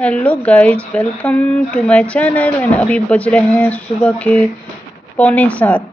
Hello guys welcome to my channel and अभी बज रहे हैं सुबह के पौने सात।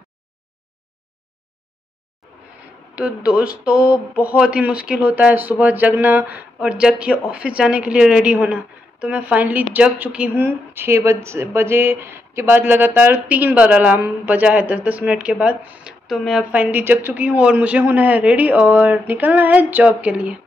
तो दोस्तों, बहुत ही मुश्किल होता है सुबह जगना और जग के ऑफ़िस जाने के लिए रेडी होना। तो मैं फाइनली जग चुकी हूँ। छः बज, बजे के बाद लगातार तीन बार अलार्म बजा है दस दस मिनट के बाद। तो मैं अब फाइनली जग चुकी हूँ और मुझे होना है रेडी और निकलना है जॉब के लिए।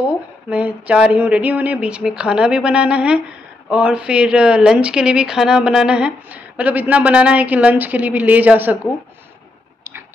तो मैं जा रही हूँ रेडी होने, बीच में खाना भी बनाना है और फिर लंच के लिए भी खाना बनाना है। मतलब इतना बनाना है कि लंच के लिए भी ले जा सकूँ।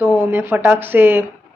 तो मैं फटाक से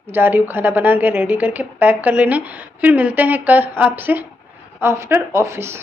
जा रही हूँ खाना बना के रेडी करके पैक कर लेने। फिर मिलते हैं कल आपसे आफ्टर ऑफ़िस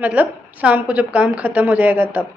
मतलब शाम को जब काम ख़त्म हो जाएगा तब।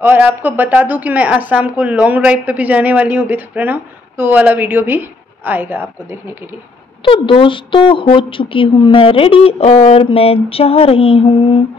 और आपको बता दूँ कि मैं आज शाम को लॉन्ग ड्राइव पे भी जाने वाली हूँ विथ प्रणव। तो वो वाला वीडियो भी आएगा आपको देखने के लिए। तो दोस्तों, हो चुकी हूँ मैं रेडी और मैं जा रही हूँ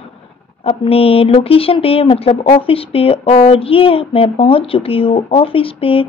अपने लोकेशन पे मतलब ऑफ़िस पे और ये मैं पहुँच चुकी हूँ ऑफ़िस पे।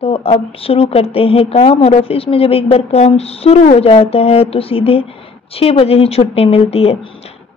तो अब शुरू करते हैं काम और ऑफ़िस में जब एक बार काम शुरू हो जाता है तो सीधे छः बजे ही छुट्टी मिलती है।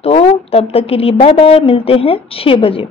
तो तब तक के लिए बाय बाय मिलते हैं छः बजे।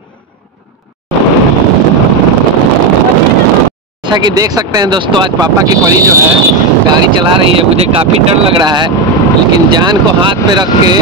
जैसा कि देख सकते हैं दोस्तों आज पापा की परी जो है गाड़ी चला रही है। मुझे काफ़ी डर लग रहा है लेकिन जान को हाथ पे रख के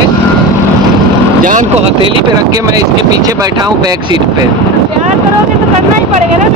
जान को हथेली पे रख के मैं इसके पीछे बैठा हूँ बैक सीट पे। प्यार करोगे तो करना ही पड़ेगा ना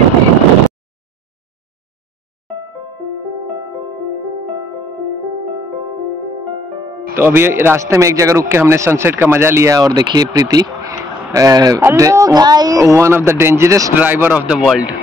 तो अभी रास्ते में एक जगह रुक के हमने सनसेट का मज़ा लिया और देखिए Preeti one of the dangerous driver of the world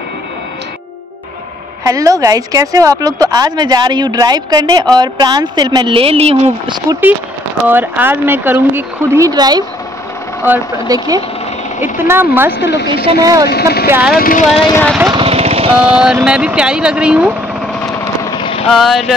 hello guys कैसे हो आप लोग? तो आज मैं जा रही हूँ ड्राइव करने और प्रांत से मैं ले ली हूँ स्कूटी और आज मैं करूँगी खुद ही ड्राइव और देखिए, इतना मस्त लोकेशन है और इतना प्यारा व्यू आ रहा है यहाँ पे। और मैं भी प्यारी लग रही हूँ। और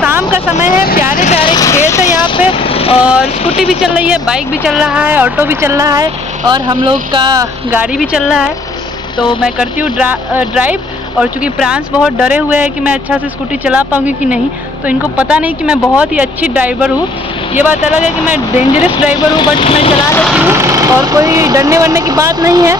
शाम का समय है, प्यारे प्यारे खेत है यहाँ पे। और स्कूटी भी चल रही है बाइक भी चल रहा है ऑटो भी चल रहा है और हम लोग का गाड़ी भी चल रहा है। तो मैं करती हूँ ड्राइव और चूँकि प्रांस बहुत डरे हुए हैं कि मैं अच्छा से स्कूटी चला पाऊँगी कि नहीं तो इनको पता नहीं कि मैं बहुत ही अच्छी ड्राइवर हूँ। ये बात अलग है कि मैं डेंजरस ड्राइवर हूँ बट मैं चला लेती हूँ और कोई डरने वरने की बात नहीं है।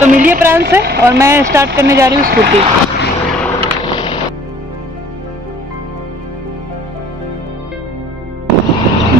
तो मिलिए प्रांस से और मैं स्टार्ट करने जा रही हूँ स्कूटी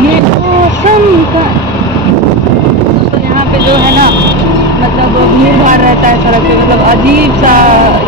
ये तो यहाँ पे जो है ना मतलब भीड़ भाड़ रहता है सड़क पे मतलब अजीब सा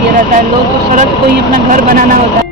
ये रहता है। लोग को सड़क को ही अपना घर बनाना होता है।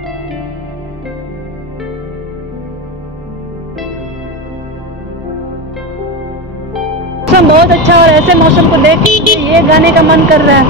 मौसम बहुत अच्छा और ऐसे मौसम को देख के ये गाने का मन कर रहा है।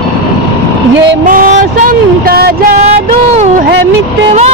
ये मौसम का जादू है मितवा।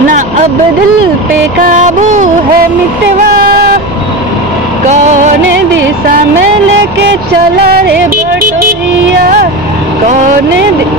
ना अब दिल पे काबू कौन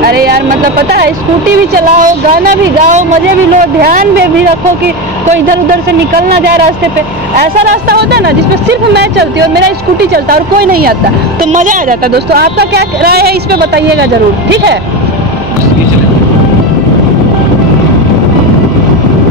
अरे यार मतलब पता है स्कूटी भी चलाओ गाना भी गाओ मज़े भी लो ध्यान में भी रखो कि कोई इधर उधर से निकल ना जाए रास्ते पे। ऐसा रास्ता होता है ना जिसपे सिर्फ़ मैं चलती हूँ मेरा स्कूटी चलता और कोई नहीं आता तो मज़ा आ जाता दोस्तों। आपका क्या राय है? इस पे बताइएगा ज़रूर ठीक है?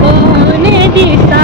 कौन दिशा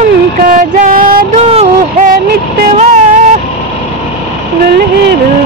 मौसम का जादू है मितवा दिल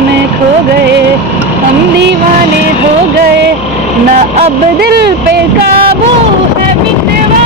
में खो गए, हम दीवाने हो गए। न अब दिल पे काबू है मितवा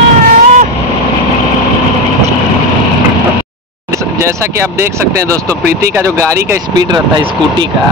जैसा कि आप देख सकते हैं दोस्तों, प्रीति का जो गाड़ी का स्पीड रहता है, स्कूटी का,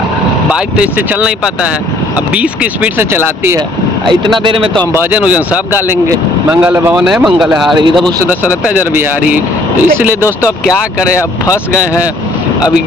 बाइक तो इससे चल नहीं पाता है। अब 20 की स्पीड से चलाती है। इतना देर में तो हम भजन उजन सब गा लेंगे। मंगल भवन है, मंगल हारी, इधर उससे दशरथ जर बिहारी तो इसलिए दोस्तों अब क्या करें, अब फंस गए हैं। अभी,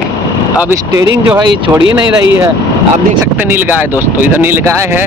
अब स्टेयरिंग जो है, ये छोड़ ही नहीं रही है। आप देख सकते हैं नीलगाय दोस्तों, इधर नीलगाय है।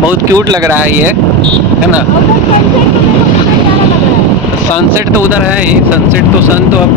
बहुत क्यूट लग रहा है ये, है ना? सनसेट तो उधर है ही सनसेट तो सन तो अब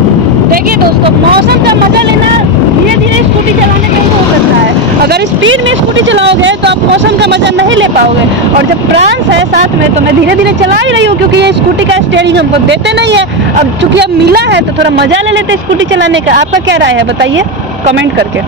देखिए दोस्तों, मौसम का मज़ा लेना धीरे धीरे स्कूटी चलाने में वो करता है अगर स्पीड में स्कूटी चलाओगे तो आप मौसम का मज़ा नहीं ले पाओगे। और जब प्रांस है साथ में तो मैं धीरे धीरे चला ही रही हूँ, क्योंकि ये स्कूटी का स्टेयरिंग हमको देते नहीं है। अब चूँकि अब मिला है तो थोड़ा मज़ा ले लेते स्कूटी चलाने का। आपका क्या राय है, बताइए कमेंट करके।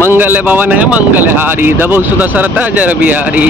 मंगल भवन है, मंगल हारी, दबो सुधा सरता जर बिहारी।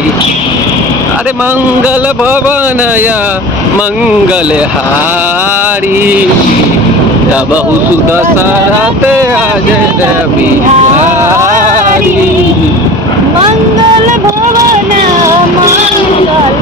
अरे मंगल भवन या मंगल हारी। दबहु सुधा सरत अजर बिहारी मंगल भवन मंगल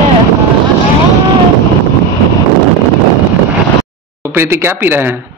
तो प्रीति क्या पी रहे हैं?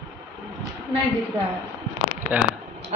नहीं दिख रहा है। क्या?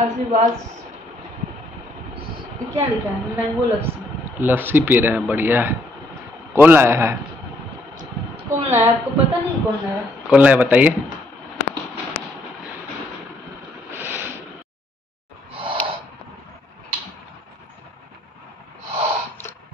आशीर्वाद। क्या लिखा है? मैंगो लस्सी। लस्सी पी रहे हैं बढ़िया है। कौन लाया है? कौन लाया? आपको पता नहीं कौन लाया। कौन लाया बताइए।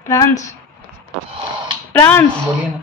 प्रांस प्रांस बोलिए ना।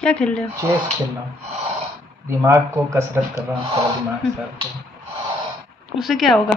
क्या खेल रहे हो? चेस खेल रहा हूँ। दिमाग को कसरत कर रहा हूँ थोड़ा दिमाग सर को उससे क्या होगा?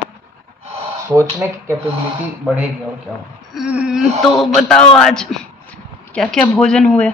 सोचने की कैपेबिलिटी बढ़ेगी और क्या होगा? हम्म, तो बताओ आज क्या क्या भोजन हुए?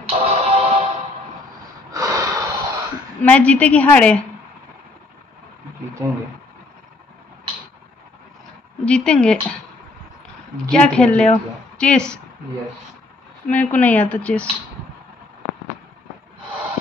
मैच जीते कि हारे? जीतेंगे। जीतेंगे। क्या खेल रहे हो? चेस? यस मेरे को नहीं आता चेस।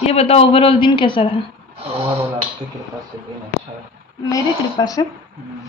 ये बताओ ओवरऑल दिन कैसा रहा? ओवरऑल आपकी कृपा से दिन अच्छा है मेरी कृपा से? हम्म,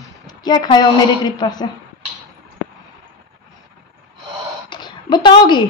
क्या खाए हो मेरी कृपा से? बताओगी।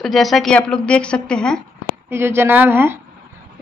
तो जैसा कि आप लोग देख सकते हैं ये जो जनाब है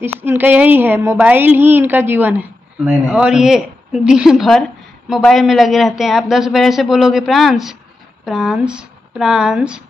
इस इनका यही है मोबाइल ही इनका जीवन है। नहीं नहीं और ये दिन भर मोबाइल में लगे रहते हैं। आप दस बार से बोलोगे प्रांस प्रांस प्रांस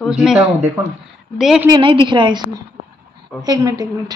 तो उसमें देखो ना। देख लिए नहीं दिख रहा है इसमें। एक मिनट एक मिनट।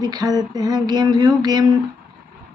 दिखा देते हैं। Game view game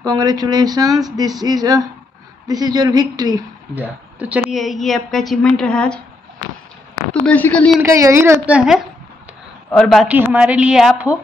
congratulations this is a this is your victory तो चलिए ये आपका अचीवमेंट रहा आज। तो बेसिकली इनका यही रहता है। और बाकी हमारे लिए आप हो।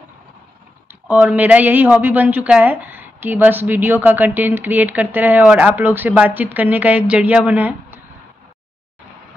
और मेरा यही हॉबी बन चुका है कि बस वीडियो का कंटेंट क्रिएट करते रहे और आप लोग से बातचीत करने का एक ज़रिया बना है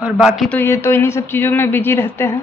और बाकी तो ये तो इन्हीं सब चीज़ों में बिज़ी रहते हैं।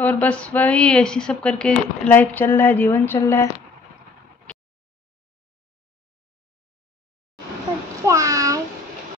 और बस वही ऐसी सब करके लाइफ चल रहा है, जीवन चल रहा है।